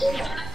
Yeah.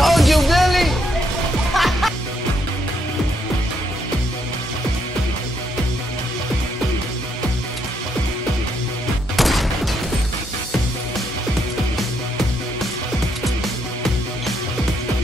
Told you, Billy!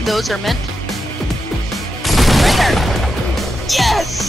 Those are meant. Right there! Yes!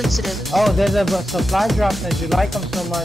Sensitive. Oh, there's a supply drop since you like them so much.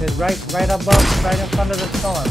It's right, right above, right in front of the storm.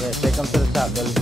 Yeah, take them to the top, Billy.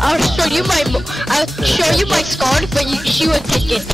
I'll show you my I'll show you my scarf, but you she would take it.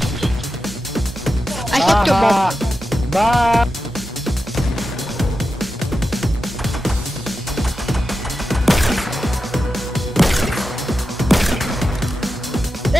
I hooked her Aha. mom. Bye.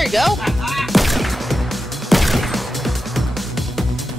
You go.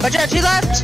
Watch out, she left.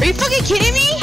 Are you fucking kidding me?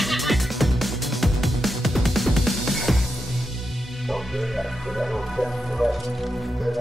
Yes,